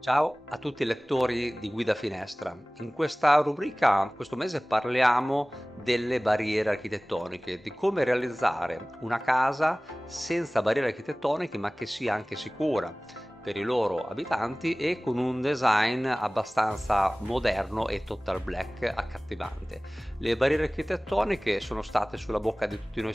Ciao a tutti i lettori di Guida Finestra. In questa rubrica questo mese parliamo delle barriere architettoniche, di come realizzare una casa senza barriere architettoniche ma che sia anche sicura per i loro abitanti e con un design abbastanza moderno e total black accattivante. Le barriere architettoniche sono state sulla bocca di tutti noi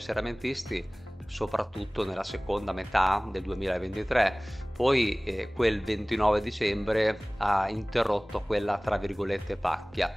seramentisti soprattutto nella seconda metà del 2023 poi eh, quel 29 dicembre ha interrotto quella tra virgolette pacchia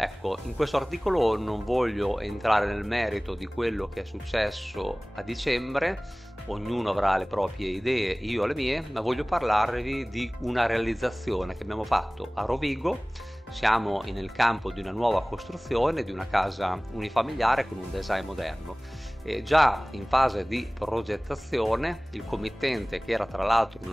ecco in questo articolo non voglio entrare nel merito di quello che è successo a dicembre ognuno avrà le proprie idee io le mie ma voglio parlarvi di una realizzazione che abbiamo fatto a Rovigo. Siamo nel campo di una nuova costruzione di una casa unifamiliare con un design moderno. E già in fase di progettazione il committente che era tra l'altro un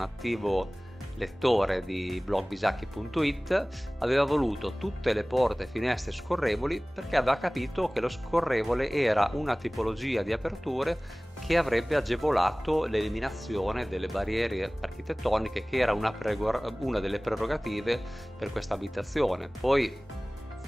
attivo lettore di blogbisacchi.it aveva voluto tutte le porte e finestre scorrevoli perché aveva capito che lo scorrevole era una tipologia di aperture che avrebbe agevolato l'eliminazione delle barriere architettoniche che era una, prego- una delle prerogative per questa abitazione. Poi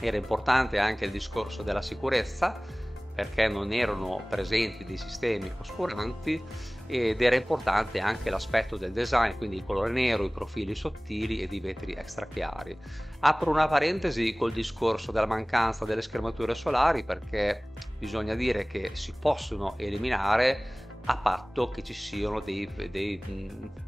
era importante anche il discorso della sicurezza perché non erano presenti dei sistemi oscuranti ed era importante anche l'aspetto del design, quindi il colore nero, i profili sottili ed i vetri extra chiari. Apro una parentesi col discorso della mancanza delle schermature solari perché bisogna dire che si possono eliminare a patto che ci siano dei, dei,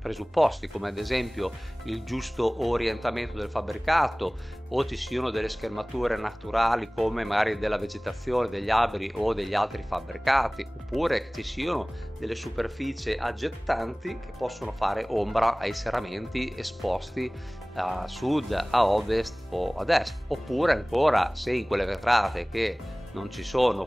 presupposti come ad esempio il giusto orientamento del fabbricato o ci siano delle schermature naturali come magari della vegetazione, degli alberi o degli altri fabbricati oppure che ci siano delle superfici aggettanti che possono fare ombra ai serramenti esposti a sud, a ovest o ad est. Oppure ancora se in quelle vetrate che non ci sono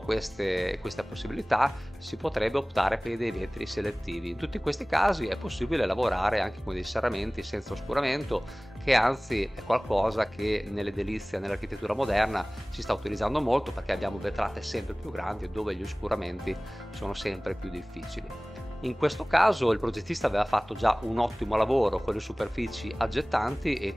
queste, queste possibilità, si potrebbe optare per dei vetri selettivi. In tutti questi casi è possibile lavorare anche con dei serramenti senza oscuramento, che anzi è qualcosa che nell'edilizia, nell'architettura moderna si sta utilizzando molto perché abbiamo vetrate sempre più grandi dove gli oscuramenti sono sempre più difficili. In questo caso il progettista aveva fatto già un ottimo lavoro con le superfici aggettanti e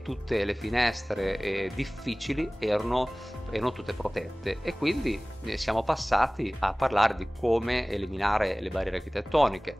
tutte le finestre eh, difficili erano, erano, tutte protette e quindi eh, siamo passati a parlare di come eliminare le barriere architettoniche.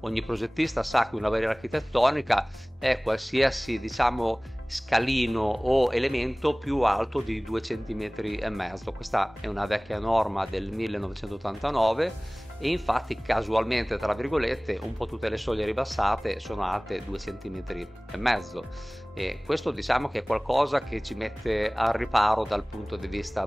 Ogni progettista sa che una barriera architettonica è qualsiasi diciamo scalino o elemento più alto di 2 cm. Questa è una vecchia norma del 1989 e infatti casualmente tra virgolette un po' tutte le soglie ribassate sono alte 2 cm e mezzo. E questo diciamo che è qualcosa che ci mette al riparo dal punto di vista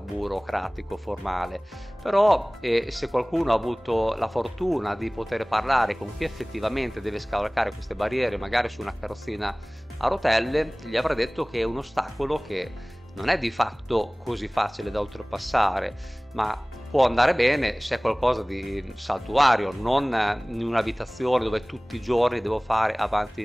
burocratico formale. Però eh, se qualcuno ha avuto la fortuna di poter parlare con chi effettivamente deve scavalcare queste barriere magari su una carrozzina a rotelle gli avrà detto che è un ostacolo che non è di fatto così facile da oltrepassare, ma può andare bene se è qualcosa di saltuario, non in un'abitazione dove tutti i giorni devo fare avanti e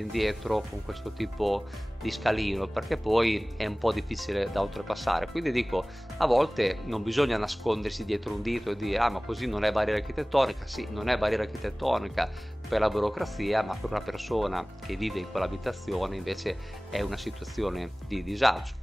indietro con questo tipo di scalino, perché poi è un po' difficile da oltrepassare. Quindi dico, a volte non bisogna nascondersi dietro un dito e dire ah ma così non è barriera architettonica, sì, non è barriera architettonica per la burocrazia, ma per una persona che vive in quell'abitazione invece è una situazione di disagio.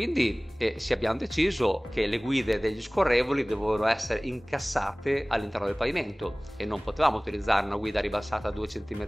Quindi eh, si abbiamo deciso che le guide degli scorrevoli dovevano essere incassate all'interno del pavimento e non potevamo utilizzare una guida ribassata a 2 cm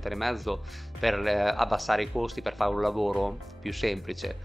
per eh, abbassare i costi per fare un lavoro più semplice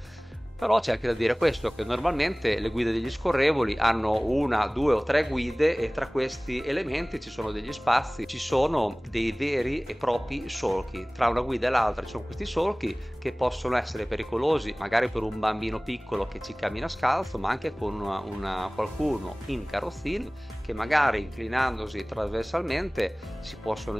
però c'è anche da dire questo, che normalmente le guide degli scorrevoli hanno una, due o tre guide e tra questi elementi ci sono degli spazi, ci sono dei veri e propri solchi. Tra una guida e l'altra ci sono questi solchi che possono essere pericolosi, magari per un bambino piccolo che ci cammina scalzo, ma anche con una, una, qualcuno in carrozzina che magari inclinandosi trasversalmente si possono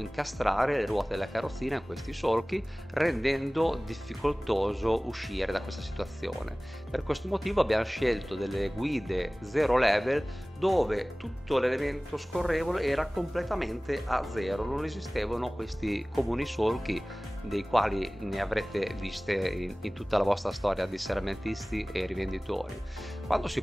incastrare le ruote della carrozzina in questi solchi, rendendo difficoltoso uscire da questa situazione. Per questo motivo abbiamo scelto delle guide zero level dove tutto l'elemento scorrevole era completamente a zero, non esistevano questi comuni solchi dei quali ne avrete viste in, in tutta la vostra storia di serramentisti e rivenditori. Quando si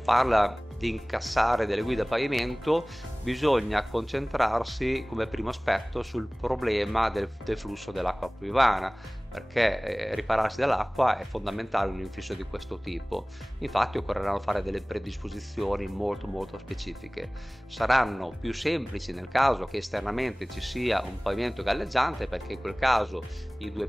parla di incassare delle guide a pavimento bisogna concentrarsi come primo aspetto sul problema del, del flusso dell'acqua piovana perché eh, ripararsi dall'acqua è fondamentale un infisso di questo tipo. Infatti occorreranno fare delle predisposizioni molto molto specifiche. Saranno più semplici nel caso che esternamente ci sia un pavimento galleggiante perché in quel caso i due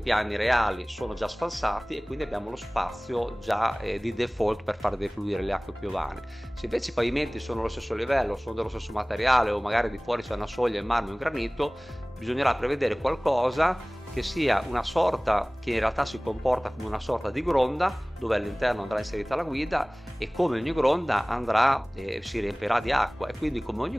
piani reali sono già sfalsati e quindi abbiamo lo spazio già eh, di default per far defluire le acque piovane. Se invece i pavimenti sono allo stesso livello, sono dello stesso materiale o magari di fuori c'è una soglia in marmo e un granito, bisognerà prevedere qualcosa che sia una sorta che in realtà si comporta come una sorta di gronda dove all'interno andrà inserita la guida e come ogni gronda andrà eh, si riempirà di acqua. E quindi come ogni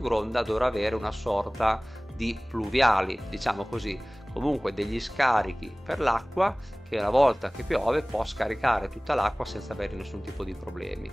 gronda dovrà avere una sorta di pluviali diciamo così. Comunque degli scarichi per l'acqua che una volta che piove può scaricare tutta l'acqua senza avere nessun tipo di problemi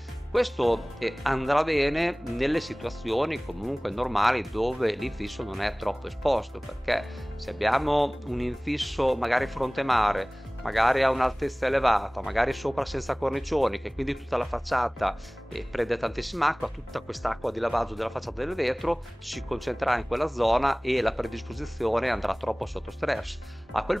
questo eh, andrà bene nelle situazioni comunque normali dove l'infisso non è troppo esposto, perché se abbiamo un infisso magari fronte mare magari a un'altezza elevata, magari sopra senza cornicioni, che quindi tutta la facciata eh, prende tantissima acqua, tutta quest'acqua di lavaggio della facciata del vetro si concentrerà in quella zona e la predisposizione andrà troppo sotto stress. A quel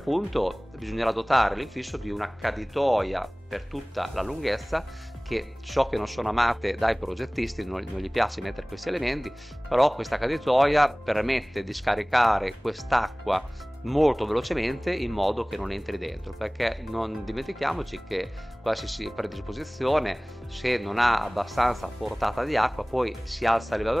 punto bisognerà dotare l'infisso di una caditoia per tutta la lunghezza che so che non sono amate dai progettisti, non, non gli piace mettere questi elementi, però questa caditoia permette di scaricare quest'acqua molto velocemente in modo che non entri dentro perché non dimentichiamoci che qualsiasi predisposizione se non ha abbastanza portata di acqua poi si alza il livello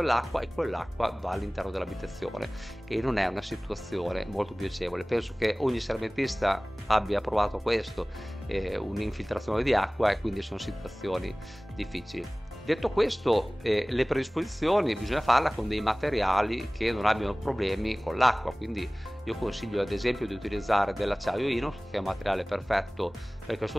dell'acqua e quell'acqua va all'interno dell'abitazione e non è una situazione molto piacevole. Penso che ogni serventista abbia provato questo eh, un'infiltrazione di acqua e quindi sono situazioni difficili Detto questo, eh, le predisposizioni bisogna farla con dei materiali che non abbiano problemi con l'acqua, quindi io consiglio ad esempio di utilizzare dell'acciaio inox che è un materiale perfetto per questo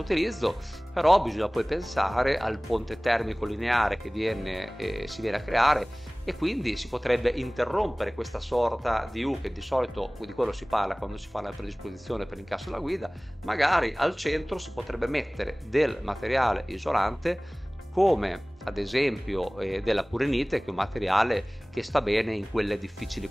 utilizzo però bisogna poi pensare al ponte termico lineare che viene, eh, si viene a creare e quindi si potrebbe interrompere questa sorta di U che di solito di quello si parla quando si fa la predisposizione per l'incasso della guida magari al centro si potrebbe mettere del materiale isolante come ad esempio eh, della purenite che è un materiale che sta bene in quelle difficili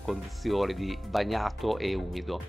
condizioni di bagnato e umido.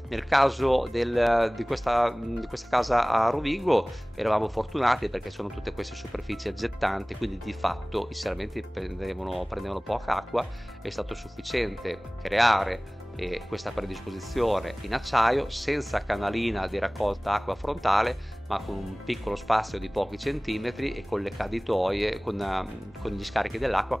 Nel caso del, di, questa, di, questa, casa a Rovigo eravamo fortunati perché sono tutte queste superfici aggettanti, quindi di fatto i serramenti prendevano, prendevano poca acqua, è stato sufficiente creare eh, questa predisposizione in acciaio senza canalina di raccolta acqua frontale ma con un piccolo spazio di pochi centimetri e con le caditoie con, uh, con gli scarichi dell'acqua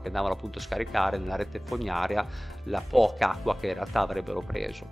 che andavano appunto a scaricare nella rete fognaria la poca acqua che in realtà avrebbero preso.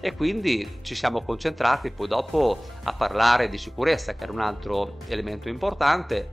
E quindi ci siamo concentrati poi dopo a parlare di sicurezza che era un altro elemento importante.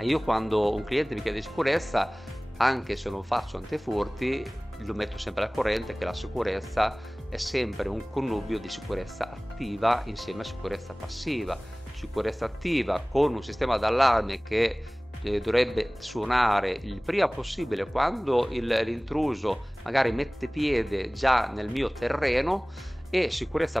Io quando un cliente mi chiede sicurezza anche se non faccio antefurti lo metto sempre al corrente che la sicurezza è sempre un connubio di sicurezza attiva insieme a sicurezza passiva. Sicurezza attiva con un sistema d'allarme che eh, dovrebbe suonare il prima possibile quando il, l'intruso magari mette piede già nel mio terreno e sicurezza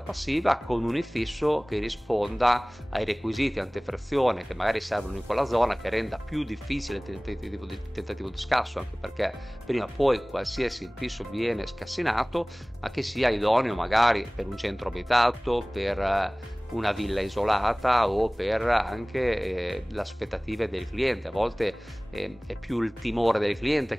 passiva con un infisso che risponda ai requisiti antefrazione che magari servono in quella zona che renda più difficile il tentativo di, tentativo di scasso anche perché prima o poi qualsiasi infisso viene scassinato ma che sia idoneo magari per un centro abitato per eh, una villa isolata o per anche eh, le aspettative del cliente. A volte eh, è più il timore del cliente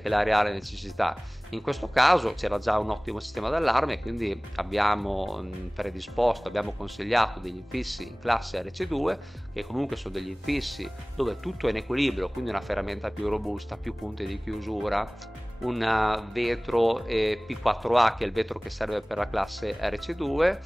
che la reale necessità. In questo caso c'era già un ottimo sistema d'allarme, quindi abbiamo mh, predisposto, abbiamo consigliato degli infissi in classe RC2, che comunque sono degli infissi dove tutto è in equilibrio, quindi una ferramenta più robusta, più punti di chiusura, un vetro eh, P4A che è il vetro che serve per la classe RC2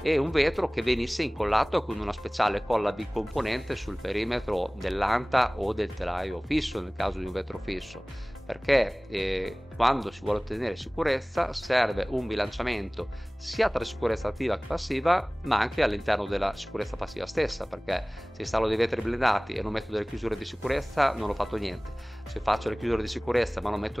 e un vetro che venisse incollato con una speciale colla bicomponente sul perimetro dell'anta o del telaio fisso nel caso di un vetro fisso perché eh, quando si vuole ottenere sicurezza serve un bilanciamento sia tra sicurezza attiva che passiva ma anche all'interno della sicurezza passiva stessa perché se installo dei vetri blindati e non metto delle chiusure di sicurezza non ho fatto niente. Se faccio le chiusure di sicurezza ma non metto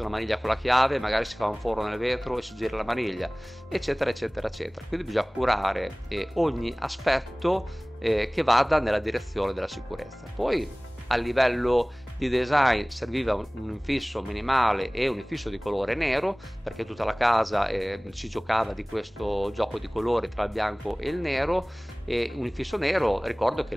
una maniglia con la chiave magari si fa un foro nel vetro e si gira la maniglia eccetera eccetera eccetera. Quindi bisogna curare eh, ogni aspetto eh, che vada nella direzione della sicurezza. Poi a livello di design serviva un infisso minimale e un infisso di colore nero perché tutta la casa eh, si giocava di questo gioco di colori tra il bianco e il nero e un infisso nero ricordo che è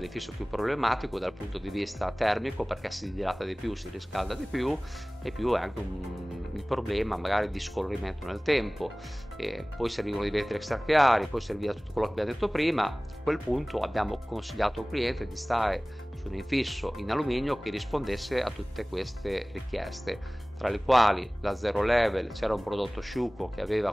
l'infisso più problematico dal punto di vista termico perché si dilata di più, si riscalda di più e più è anche un, un problema magari di scorrimento nel tempo. E poi servivano i vetri extra chiari poi serviva tutto quello che abbiamo detto prima. A quel punto abbiamo consigliato al cliente di stare su un infisso in alluminio che rispondesse a tutte queste richieste, tra le quali la Zero Level c'era un prodotto sciuco che aveva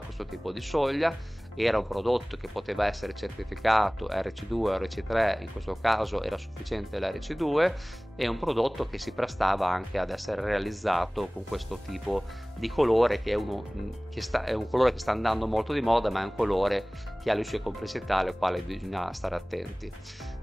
questo tipo di soglia, era un prodotto che poteva essere certificato RC2 o RC3, in questo caso era sufficiente l'RC2, e un prodotto che si prestava anche ad essere realizzato con questo tipo di colore che è, uno, che sta, è un colore che sta andando molto di moda ma è un colore che ha le sue complessità alle quali bisogna stare attenti.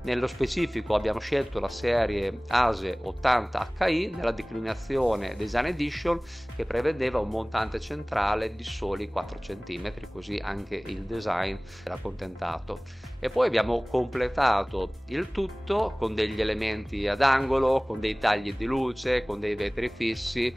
Nello specifico abbiamo scelto la serie ASE 80 HI nella declinazione Design Edition che prevedeva un montante centrale di soli 4 cm, così anche il design era accontentato. E poi abbiamo completato il tutto con degli elementi ad angolo, con dei tagli di luce, con dei vetri fissi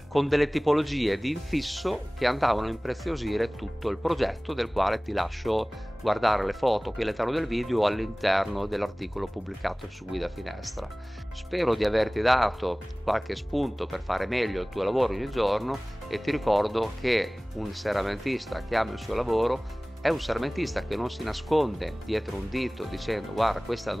con delle tipologie di infisso che andavano a impreziosire tutto il progetto del quale ti lascio guardare le foto qui all'interno del video all'interno dell'articolo pubblicato su Guida Finestra. Spero di averti dato qualche spunto per fare meglio il tuo lavoro ogni giorno e ti ricordo che un serramentista che ama il suo lavoro è un sermentista che non si nasconde dietro un dito dicendo guarda questa è la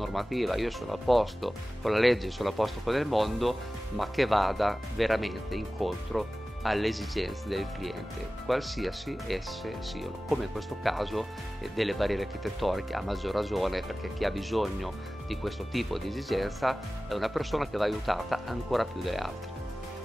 normativa, io sono a posto con la legge, sono a posto con il mondo, ma che vada veramente incontro alle esigenze del cliente, qualsiasi esse siano, come in questo caso eh, delle barriere architettoniche, a maggior ragione perché chi ha bisogno di questo tipo di esigenza è una persona che va aiutata ancora più delle altre.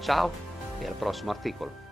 Ciao e al prossimo articolo.